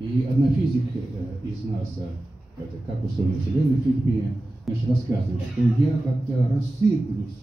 И одна физик э, из НАСА, это как устроена Вселенная в Филиппине, значит, рассказывает, что я как-то рассыплюсь.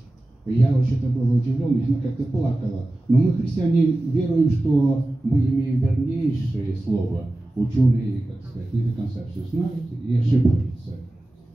Я вообще-то был удивлен, и она как-то плакала. Но мы, христиане, веруем, что мы имеем вернейшее слово. Ученые, как сказать, не до конца все знают и ошибаются.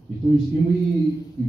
И то есть и мы,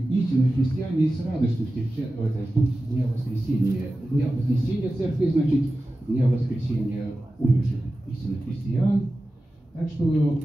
истинные христиане, с радостью встречаем ждут Дня Воскресения. Дня Воскресения Церкви, значит, Дня Воскресения умерших истинных христиан. Так что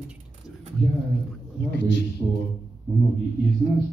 я радуюсь, что многие из нас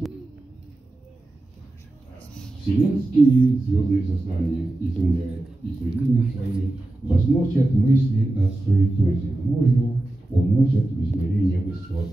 Вселенские звездные сознания, изумляя измерения свои, возносят мысли над суетой земною, уносят в измерения высот.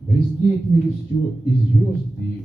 В мире все, и звезды,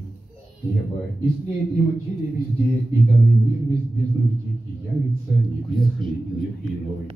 и небо, и слеет и материя везде, и данный мир весь безнужден, и явится небесный мир иной.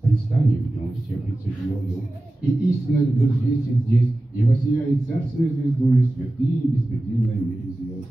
Предстанем в нем все прицепленную, и истина любовь весит здесь, и воссияет царственной звездою святые беспредельной мире звезд.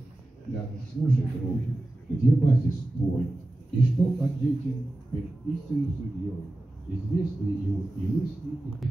Да, слушай, друг, где базис твой, и что ответил перед истинным судьей, известны ему и мысли, и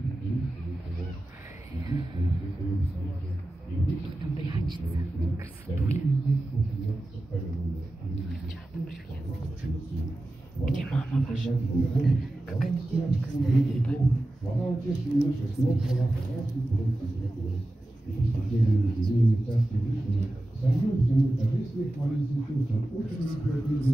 Где мама ваша? Какая-то девочка стоит.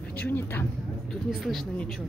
Вы что не там? Тут не слышно ничего.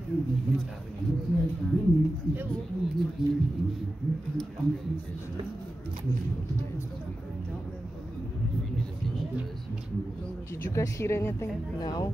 Did you guys hear anything? No.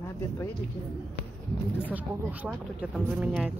На обед поедете? Ты со школы ушла? Кто тебя там заменяет?